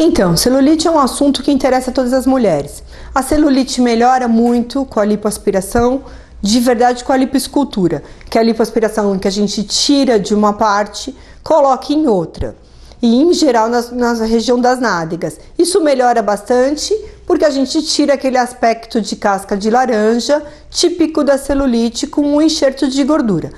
Então, celulite é um assunto que interessa a todas as mulheres. A celulite melhora muito com a lipoaspiração, de verdade com a lipoescultura, que é a lipoaspiração que a gente tira de uma parte, coloca em outra. E em geral na, na região das nádegas. Isso melhora bastante porque a gente tira aquele aspecto de casca de laranja típico da celulite com um enxerto de gordura.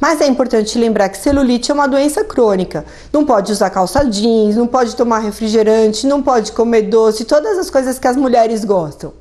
Mas é importante lembrar que celulite é uma doença crônica. Não pode usar calça jeans, não pode tomar refrigerante, não pode comer doce, todas as coisas que as mulheres gostam.